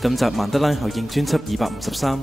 今集曼德拉效應專輯二百五十三，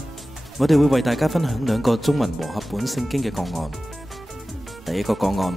我哋會為大家分享兩個中文和合本聖經嘅個案。第一個個案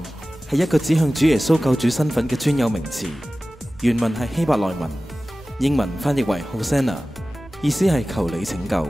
係一個指向主耶穌救主身份嘅專有名詞，原文係希伯来文，英文翻譯為 Hosanna，意思係求你拯救。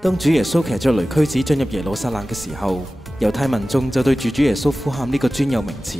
當主耶穌騎着驢駒子進入耶路撒冷嘅時候，猶太民眾就對住主耶穌呼喊呢個專有名詞，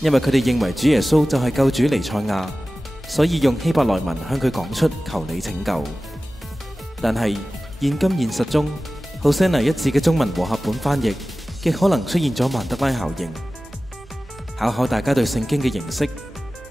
因為佢哋認為主耶穌就係救主尼賽亞。所以用希伯來文向佢講出求你拯救，但係現今現實中，Hosanna 一字嘅中文和合本翻譯極可能出現咗曼德拉效應。考考大家對聖經嘅認識，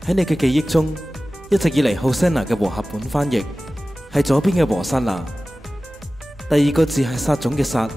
喺你嘅記憶中，一直以嚟 Hosanna 嘅和合本翻譯係左邊嘅和散那，第二個字係撒種嘅撒，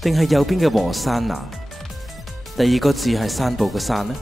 定係右邊嘅和散拿，第二個字係散步嘅散呢？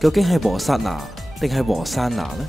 究竟係和散那？定係和山拿呢？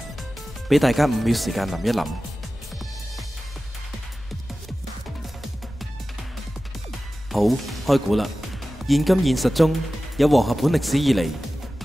俾大家五秒時間諗一諗。好，開估啦！現今現實中有和合本歷史以嚟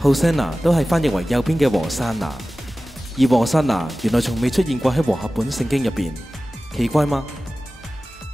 ，Hosanna 都係翻譯為右邊嘅和山拿，而和山拿原來從未出現過喺和合本聖經入边，奇怪嗎？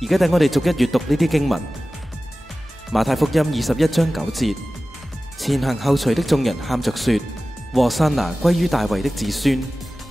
而家等我哋逐一閱讀呢啲經文。馬太福音二十一章九節，前行後隨的眾人喊着說。和山拿歸於大卫的子孫，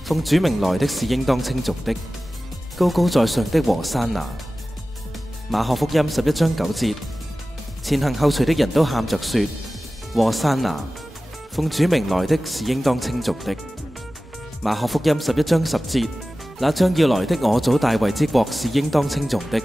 奉主名來的是應當稱頌的，高高在上的和山拿。馬可福音十一章九節，前行後隨的人都喊着說：和山拿，奉主名來的是應當稱頌的。馬可福音十一章十節，那將要來的我祖大卫之國是應當稱頌的，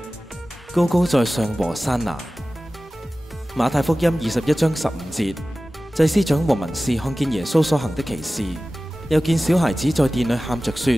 高高在上和山拿。馬太福音二十一章十五節。祭司長和文士看見耶穌所行的奇事，又見小孩子在殿里喊着說：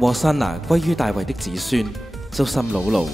和山拿歸於大卫的子孫，就甚惱怒。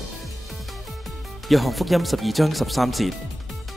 約翰福音十二章十三節，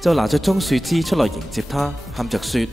就拿着棕樹枝出來迎接他，喊着說：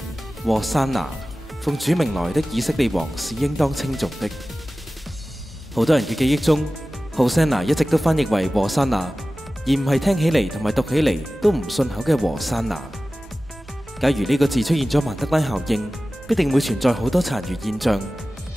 和山拿，奉主名來的以色列王是應當稱重的。好多人嘅記憶中，Hosanna 一直都翻譯為和山拿，而唔係聽起嚟同埋讀起嚟都唔順口嘅和山拿。假如呢個字出現咗曼德拉效應，必定會存在好多殘餘現象。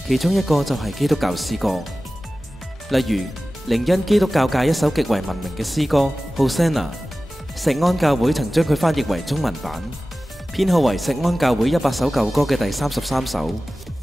其中一個就係基督教詩歌，例如靈恩基督教界一首極為聞名嘅詩歌《Hosanna》，石安教會曾將佢翻譯為中文版，編號為石安教會一百首舊歌嘅第三十三首，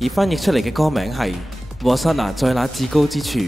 而翻譯出嚟嘅歌名係《和散那在那至高之處》，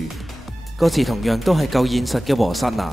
歌詞同樣都係舊現實嘅和散那，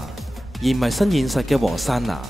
而唔係新現實嘅和山拿。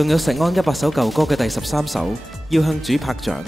仲有石安一百首舊歌嘅第十三首，要向主拍掌；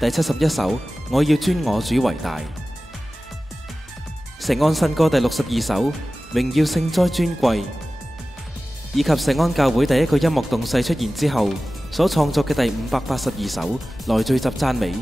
第七十一首，我要尊我主為大；石安新歌第六十二首，榮耀聖哉尊貴；以及石安教會第一個音樂動勢出現之後所創作嘅第五百八十二首，來聚集讚美，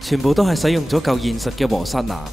全部都係使用咗舊現實嘅和山拿，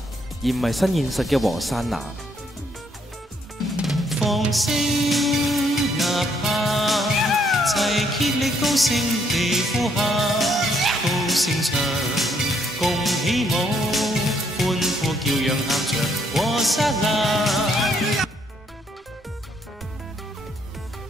而唔係新現實嘅和山拿。喊，齊竭力高聲地呼喊，高聲唱，共起舞，歡呼叫嚷喊着和散那。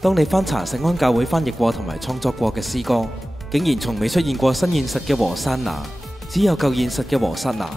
當你翻查石安教會翻譯過同埋創作過嘅詩歌，竟然從未出現過新現實嘅和散那，只有舊現實嘅和散那。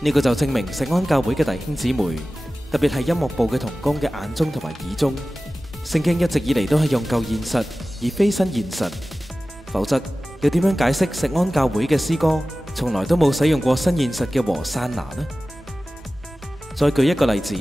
呢個就證明石安教會嘅弟兄姊妹，特別係音樂部嘅童工嘅眼中同埋耳中。聖經一直以嚟都係用舊現實而非新現實，否則又點樣解釋石安教會嘅詩歌從來都冇使用過新現實嘅和散那呢？再舉一個例子，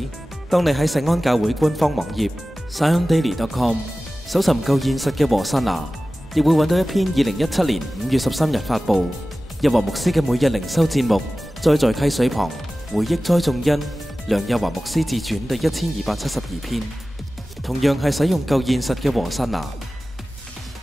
當你喺石安教會官方網頁 siondaily.com 搜尋舊現實嘅和散那，亦會揾到一篇二零一七年五月十三日發布日華牧師嘅每日靈修節目《栽在溪水旁回憶栽種恩梁日華牧師自傳》第一千二百七十二篇。同樣係使用夠現實嘅和散那，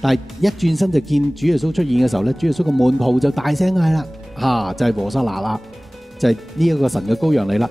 但係一轉身就見主耶穌出現嘅時候咧，主耶穌個門徒就大聲嗌啦，啊就係和散那啦，就係呢一個神嘅羔羊嚟啦。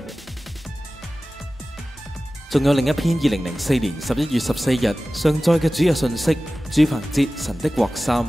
仲有另一篇二零零四年十一月十四日上載嘅主日信息《住棚節神的國三》，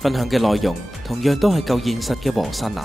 分享嘅內容同樣都係夠現實嘅和散那，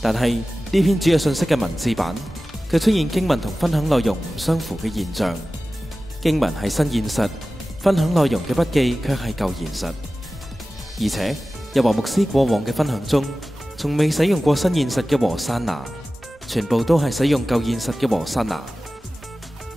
但係呢篇主日信息嘅文字版，卻出現經文同分享內容唔相符嘅現象。經文係新現實，分享內容嘅筆記卻係舊現實。而且日華牧師過往嘅分享中，從未使用過新現實嘅和山拿，全部都係使用舊現實嘅和山拿。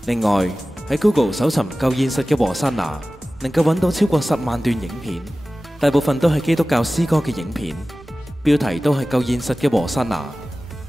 另外喺 Google 搜尋舊現實嘅和山拿，能夠揾到超過十萬段影片，大部分都係基督教詩歌嘅影片，標題都係舊現實嘅和山拿，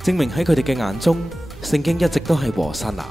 證明喺佢哋嘅眼中，聖經一直都係和山拿。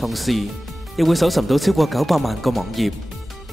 同時，亦會搜尋到超過九百萬個網頁，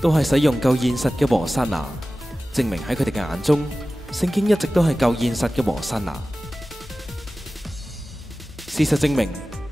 都係使用舊現實嘅和散那，證明喺佢哋嘅眼中，聖經一直都係舊現實嘅和散那。事實證明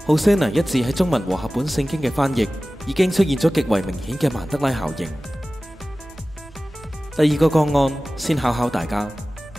，Hosanna 一字喺中文和合本聖經嘅翻譯，已經出現咗極為明顯嘅曼德拉效應。第二個個案，先考考大家，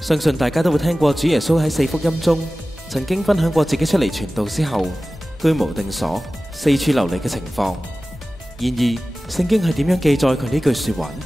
相信大家都會聽過主耶穌喺四福音中曾經分享過自己出嚟傳道之後，居無定所，四處流離嘅情況。然而，聖經係點樣記載佢呢句說話呢？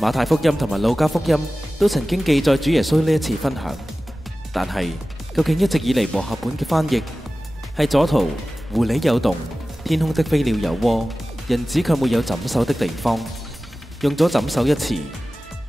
馬太福音同埋路加福音都曾經記載主耶穌呢一次分享，但係究竟一直以嚟和合本嘅翻譯係左圖狐狸有洞，天空的飛鳥有窩，人子卻沒有枕手的地方，用咗枕手一词，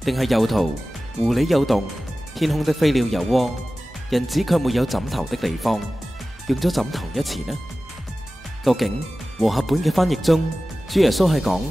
定係右圖狐狸有洞，天空的飛鳥有窩，人子卻沒有枕頭的地方，用咗枕頭一词呢？究竟和合本嘅翻译中，主耶穌係講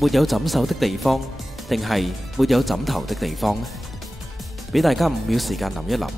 沒有枕手的地方，定係沒有枕頭的地方呢？俾大家五秒時間諗一諗。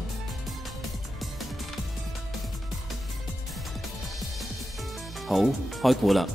好，開估啦！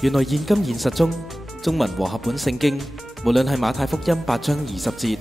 原來現今現實中，中文和合本聖經，無論係馬太福音八章二十節，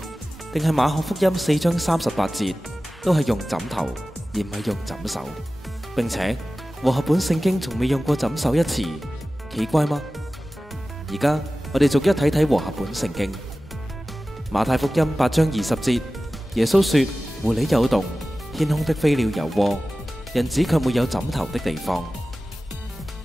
定係馬可福音四章三十八節，都係用枕頭，而唔係用枕手，並且。和合本聖經從未用過枕手一詞，奇怪嗎？而家我哋逐一睇睇和合本聖經。馬太福音八章二十節，耶穌說：狐狸有洞，天空的飛鳥有窝，人子卻沒有枕頭的地方。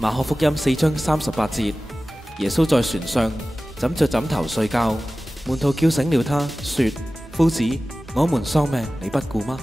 馬可福音四章三十八節，耶穌在船上枕着枕頭睡覺，門徒叫醒了他，說：夫子，我們喪命你不顧嗎？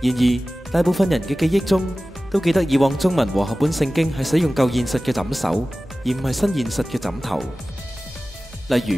然而大部分人嘅記憶中，都記得以往中文和合本聖經係使用舊現實嘅枕首，而唔係新現實嘅枕頭。例如，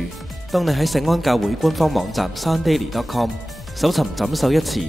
當你喺聖安教會官方網站 sundaily.com 搜尋枕首一詞，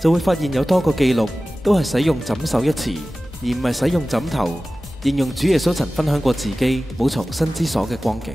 就會發現有多個記錄都係使用枕首一詞，而唔係使用枕頭，形容主耶穌曾分享過自己冇藏身之所嘅光景。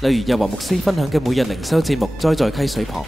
例如日華牧師分享嘅每日靈修節目《栽在溪水旁》。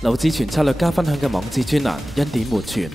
刘志全策略家分享嘅網志專欄《恩典活傳》，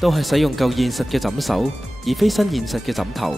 都係使用舊現實嘅枕手，而非新現實嘅枕頭。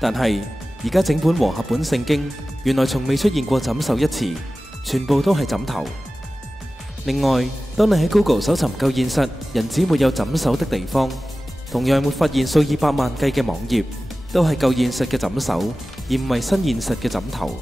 但係而家整本和合本聖經，原來從未出現過枕手一詞，全部都係枕頭。另外，當你喺 Google 搜尋舊現實人子没有枕手的地方，同樣會發現數以百萬計嘅網頁，都係舊現實嘅枕手，而唔係新現實嘅枕頭。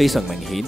非常明顯。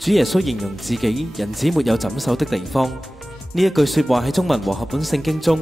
主耶穌形容自己人子沒有枕首的地方，呢一句說話喺中文和合本聖經中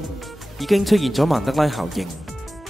已經出現咗曼德拉效應，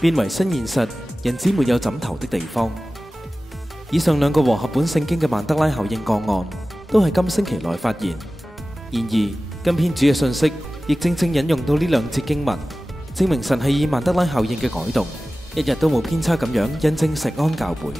變為新現實人子沒有枕頭的地方。以上兩個和合本聖經嘅曼德拉效應個案都係今星期內發現。然而今篇主嘅信息亦正正引用到呢兩節經文，證明神係以曼德拉效應嘅改動，一日都冇偏差咁樣印證石安教會。